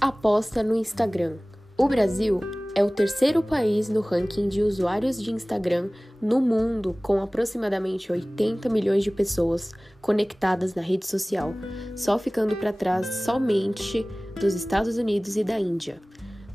Aposta no Instagram. O Brasil é o terceiro país no ranking de usuários de Instagram no mundo, com aproximadamente 80 milhões de pessoas conectadas na rede social, só ficando para trás somente dos Estados Unidos e da Índia.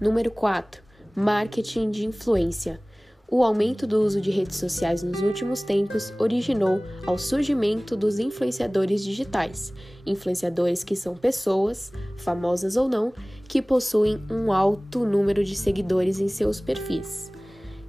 Número 4. Marketing de influência. O aumento do uso de redes sociais nos últimos tempos originou ao surgimento dos influenciadores digitais, influenciadores que são pessoas, famosas ou não, que possuem um alto número de seguidores em seus perfis.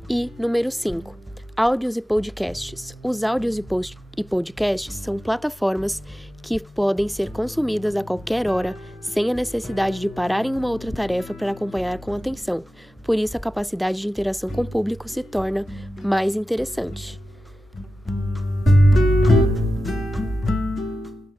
E número 5. Áudios e podcasts. Os áudios e podcasts são plataformas que podem ser consumidas a qualquer hora, sem a necessidade de parar em uma outra tarefa para acompanhar com atenção. Por isso, a capacidade de interação com o público se torna mais interessante.